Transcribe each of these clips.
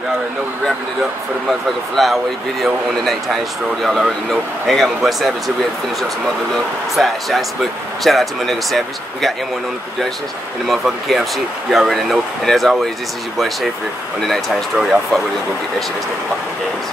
You already know we wrapping it up for the motherfucking flyaway video on the nighttime stroll. Y'all already know. Ain't got my boy Savage till we had to finish up some other little side shots. But shout out to my nigga Savage. We got M1 on the productions and the motherfucking cam shit. Y'all already know. And as always, this is your boy Sheafy on the nighttime stroll. Y'all fuck with it and go get that shit. Let's take fucking games.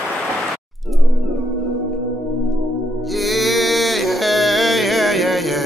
Yeah, yeah, yeah, yeah.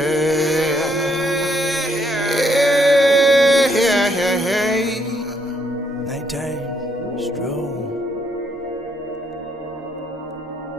Yeah, yeah, yeah. yeah. Nighttime stroll.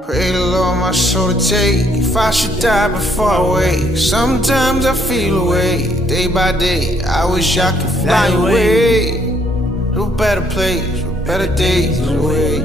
Pray the Lord my soul to take. If I should die before I wake, sometimes I feel away. Day by day, I wish I could fly Fly away to a better place, to better days away.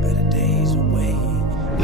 Better days away.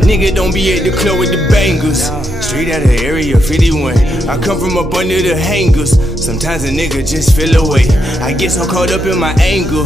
Nigga don't be at the club with the bangers. Straight out of area 51. I come from up under the hangers. Sometimes a nigga just feel away. I get so caught up in my anger.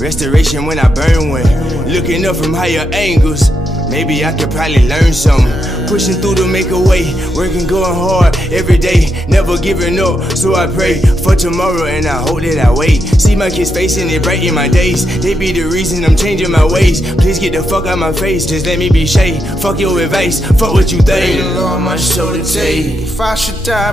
Restoration when I burn one. Looking up from higher angles. Maybe I could probably learn something. Pushing through to make a way. Working, going hard every day. Never giving up. So I pray for tomorrow and I hope that I wait. See my kids facing it brighten my days. They be the reason I'm changing my ways. Please get the fuck out my face. Just let me be Shay. Fuck your advice. Fuck what you think. the Lord my soul to take. If I should die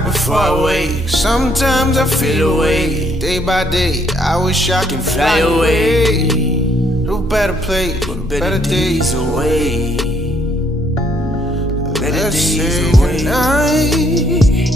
before I wake, sometimes I feel away. Day by day, I wish I can Fly away a better place, to better days away. Better days away. goodnight,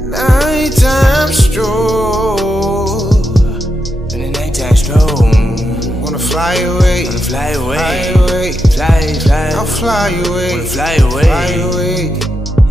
nighttime stroll. In the nighttime stroll. Wanna fly away, Wanna fly fly away. away. Fly, fly. I'll fly away, Wanna fly away. fly away.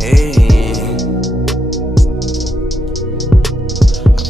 Hey.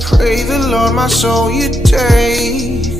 Pray the Lord my soul you take.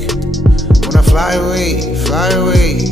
Fly away, fly away.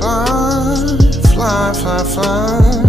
Fly, fly, fly, fly.